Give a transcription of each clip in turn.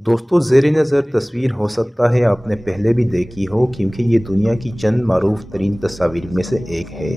दोस्तों ज़ेर नज़र तस्वीर हो सकता है, आपने पहले भी देखी हो, क्योंकि ये दुनिया की चंद मरूफ तरीन तस्वीर में से एक है।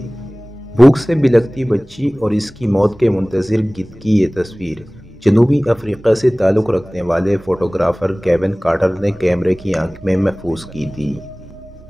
भूख से बिलकती बच्ची और इसकी मौत के मुंतज़र गिद की ये तस्वीर। जनूबी अफ्रीका से ताल्लुक़ रखने वाले फ़ोटोग्राफ़र केविन कार्टर ने कैमरे की आँख में महफूज की थी।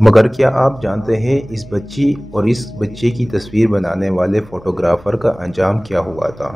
मगर क्या आप जानते हैं, इस बच्ची और इस बच्चे की तस्वीर बनाने वाले फ़ोटोग्राफ़र का अंजाम क्या हुआ था?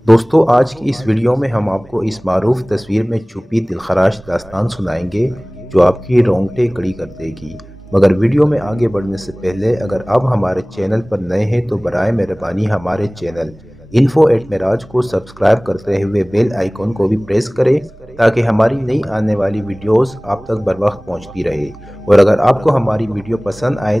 दोस्तों, आज की इस वीडियो में हम आपको इस मरूफ तस्वीर में छुपी दिलखराश दास्तान सुनाएँगे, जो आपकी रोंगटे कड़ी कर देगी। मगर वीडियो में आगे बढ़ने से पहले, अगर आप हमारे चैनल पर नए हैं तो बर मेहरबानी हमारे चैनल। इन्फो एट मराज को सब्सक्राइब करते हुए बेल आइकॉन को भी प्रेस करें, ताकि हमारी नई आने वाली वीडियोस आप तक बर वक्त पहुँचती रहे। और अगर आपको हमारी वीडियो पसंद आए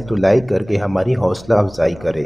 तो लाइक करके हमारी हौसला अफजाई करें।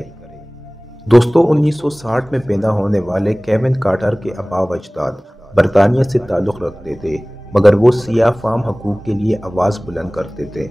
दोस्तों 1960 में पैदा होने वाले केविन कार्टर के अबाव अजदाद बरतानिया से ताल्लुक़ रखते थे, मगर वो सिया फार्म हकूक़ के लिए आवाज़ बुलंद करते थे।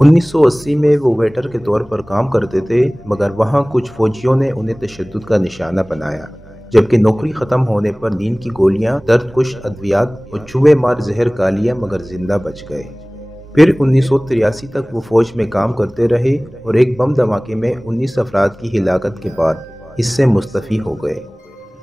1980 में वो वेटर के तौर पर काम करते थे, मगर वहाँ कुछ फौजियों ने उन्हें तशद का निशाना बनाया, जबकि नौकरी ख़त्म होने पर नींद की गोलियाँ, दर्द कुश, अद्वियात और चूहे मार जहर का लिया, मगर ज़िंदा बच गए। फिर उन्नीस सौ तिरासी तक वो फौज में काम करते रहे और एक बम धमाके में 19 अफराद की हिलाकत के बाद इससे मुस्तफ़ी हो गए।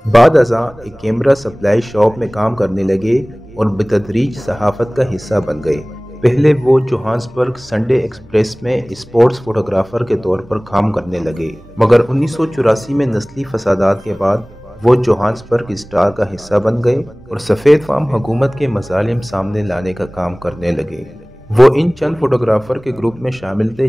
बाद अजा एक कैमरा सप्लाई शॉप में काम करने लगे और बतदरीज सहाफ़त का हिस्सा बन गए। पहले वो जोहान्सबर्ग संडे एक्सप्रेस में स्पोर्ट्स फोटोग्राफर के तौर पर काम करने लगे, मगर उन्नीस सौ चौरासी में नस्ली फसादात के बाद वो जोहान्सबर्ग स्टार का हिस्सा बन गए और सफ़ेद फार्म हुकूमत के मसालिम सामने लाने का काम करने लगे। वो इन चंद फोटोग्राफर के ग्रुप में शामिल थे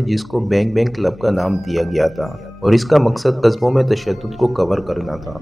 जिसको बैंक बैंक क्लब का नाम दिया गया था और इसका मकसद कस्बों में तशद को कवर करना था।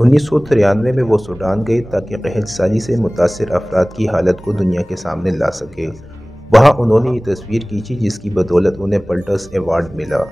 उन्नीस सौ तिरानवे में वो सूडान गए ताकि कहलसानी से मुतासर अफराद की हालत को दुनिया के सामने ला सके। वहाँ उन्होंने ये तस्वीर खींची जिसकी बदौलत उन्हें पल्टस अवार्ड मिला।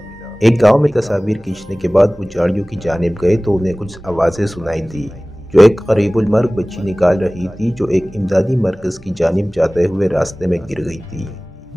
एक गाँव में तस्वीर खींचने के बाद वो झाड़ियों की जानब गए तो उन्हें कुछ आवाज़ें सुनाई दी। जो एक करीबुलमर्ग बच्ची निकाल रही थी, जो एक इमदादी मरकज़ की जानब जाते हुए रास्ते में गिर गई थी।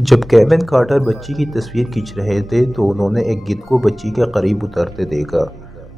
जब केविन कार्टर बच्ची की तस्वीर खींच रहे थे तो उन्होंने एक गिद को बच्ची के करीब उतरते देखा।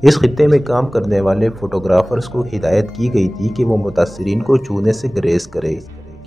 इस खत्े में काम करने वाले फोटोग्राफर्स को हिदायत की गई थी कि वो मुतासरीन को चूने से ग्रेस करे,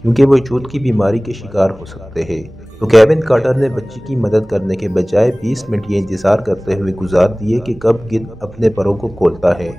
क्योंकि वो चूत की बीमारी के शिकार हो सकते हैं। तो केविन कार्टर ने बच्ची की मदद करने के बजाय 20 मिनट ये इंतज़ार करते हुए गुजार दिए कि कब गिद अपने परों को खोलता है।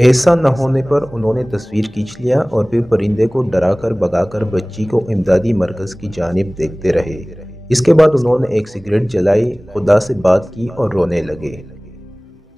ऐसा न होने पर उन्होंने तस्वीर खींच लिया और फिर परिंदे को डराकर भगाकर बच्ची को इमदादी मरकज़ की जानब देखते रहे। इसके बाद उन्होंने एक सिगरेट जलाई, खुदा से बात की और रोने लगे।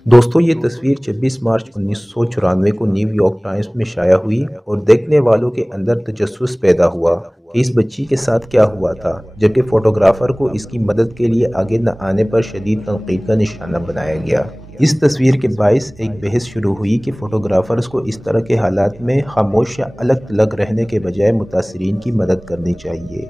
दोस्तों, ये तस्वीर 26 मार्च उन्नीस सौ चौरानवे को न्यूयॉर्क टाइम्स में शाया हुई और देखने वालों के अंदर तजस पैदा हुआ। इस बच्ची के साथ क्या हुआ था, जबकि फ़ोटोग्राफ़र को इसकी मदद के लिए आगे न आने पर शदीद तनकीद का निशाना बनाया गया। इस तस्वीर के बायस एक बहस शुरू हुई कि फ़ोटोग्राफ़र्स को इस तरह के हालात में खामोश या अलग थलग रहने के बजाय मुतासरीन की मदद करनी चाहिए।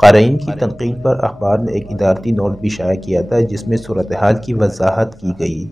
क़ारीन की तनकीद पर अखबार ने एक इदारती नोट भी शाया किया था, जिसमें सूरत हाल की वजाहत की गई।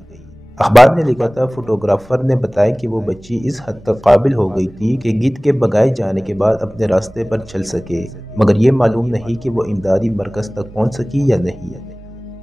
अखबार ने लिखा था, फोटोग्राफर ने बताया कि वो बच्ची इस हद तक काबिल हो गई थी कि गीत के बगाए जाने के बाद अपने रास्ते पर चल सके, मगर ये मालूम नहीं कि वो इमदादी मरकज़ तक पहुँच सकी या नहीं।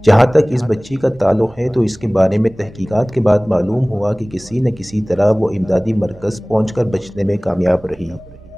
जहाँ तक इस बच्ची का ताल्लुक़ है तो इसके बारे में तहकीकात के बाद मालूम हुआ कि किसी न किसी तरह वो इमदादी मरकज़ पहुँच कर बचने में कामयाब रही।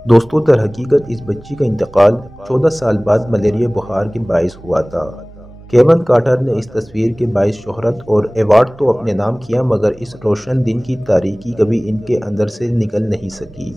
दोस्तों तर हकीकत इस बच्ची का इंतकाल चौदह साल बाद मलेरिया बुखार के बायस हुआ था। केवन कार्टर ने इस तस्वीर के बायस शोहरत और एवार्ड तो अपने नाम किया, मगर इस रोशन दिन की तारीकी कभी इनके अंदर से निकल नहीं सकी।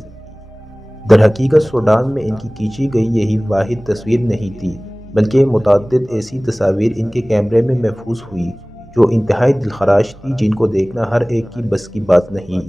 दर हकीकत सूडान में इनकी खींची गई यही वाहिद तस्वीर नहीं थी, बल्कि मुतद ऐसी तस्वीर इनके कैमरे में महफूज हुई, जो इंतहाई दिलखराश थी, जिनको देखना हर एक की बस की बात नहीं।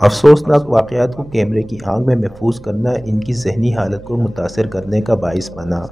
अफसोसनाक वाक़ात को कैमरे की आँख में महफूज करना इनकी जहनी हालत को मुतासर करने का बायस बना।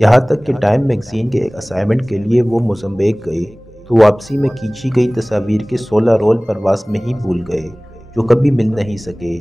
यहाँ तक कि टाइम मैगज़ीन के एक असाइनमेंट के लिए वो मोजम्बिक गए तो वापसी में खींची गई तस्वीर के सोलह रोल परवास में ही भूल गए, जो कभी मिल नहीं सके।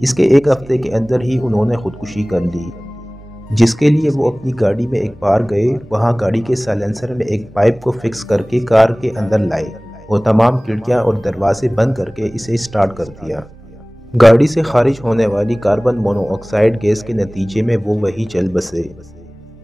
इसके एक हफ़्ते के अंदर ही उन्होंने खुदकुशी कर ली, जिसके लिए वो अपनी गाड़ी में एक बार गए, वहाँ गाड़ी के साइलेंसर में एक पाइप को फिक्स करके कार के अंदर लाए, और तमाम खिड़कियाँ और दरवाजे बंद करके इसे स्टार्ट कर दिया। गाड़ी से खारिज होने वाली कार्बन मोनोऑक्साइड गैस के नतीजे में वो वही चल बसे।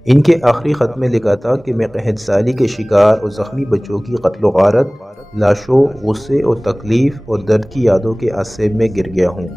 इनके आखिरी ख़त में लिखा था कि मैं कहद साली के शिकार और ज़ख्मी बच्चों की कत्ल गारत, लाशों, गुस्से और तकलीफ़ और दर्द की यादों के आसेब में गिर गया हूँ।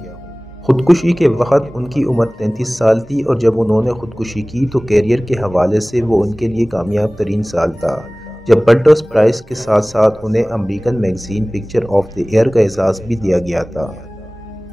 खुदकुशी के वक्त उनकी उम्र तैंतीस साल थी और जब उन्होंने खुदकुशी की तो कैरियर के हवाले से वो उनके लिए कामयाब तरीन साल था। जब बल्टर्स प्राइस के साथ साथ उन्हें American magazine picture of the year का एहसास भी दिया गया था।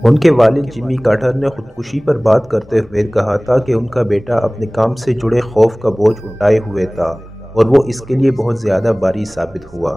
उनके वालिद जिमी कार्टर ने खुदकुशी पर बात करते हुए कहा था कि उनका बेटा अपने काम से जुड़े खौफ का बोझ उठाए हुए था और वो इसके लिए बहुत ज़्यादा बारी साबित हुआ।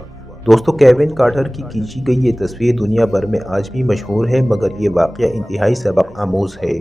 दोस्तों, केविन कार्टर की खींची गई ये तस्वीर दुनिया भर में आज भी मशहूर है, मगर ये वाक़ इंतहाई सबक आमोज़ है।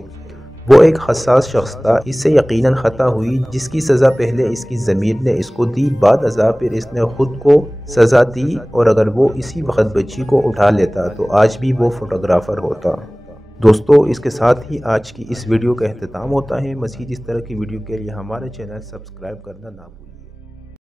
वो एक हसास शख्स था। इससे यकीनन ख़ता हुई, जिसकी सज़ा पहले इसकी ज़मीर ने इसको दी, बाद अजा फिर इसने ख़ुद को सज़ा दी और अगर वो इसी वक्त बच्ची को उठा लेता तो आज भी वो फ़ोटोग्राफ़र होता। दोस्तों, इसके साथ ही आज की इस वीडियो का अहतमाम होता है। मज़ीद इस तरह की वीडियो के लिए हमारे चैनल सब्सक्राइब करना ना भूलें।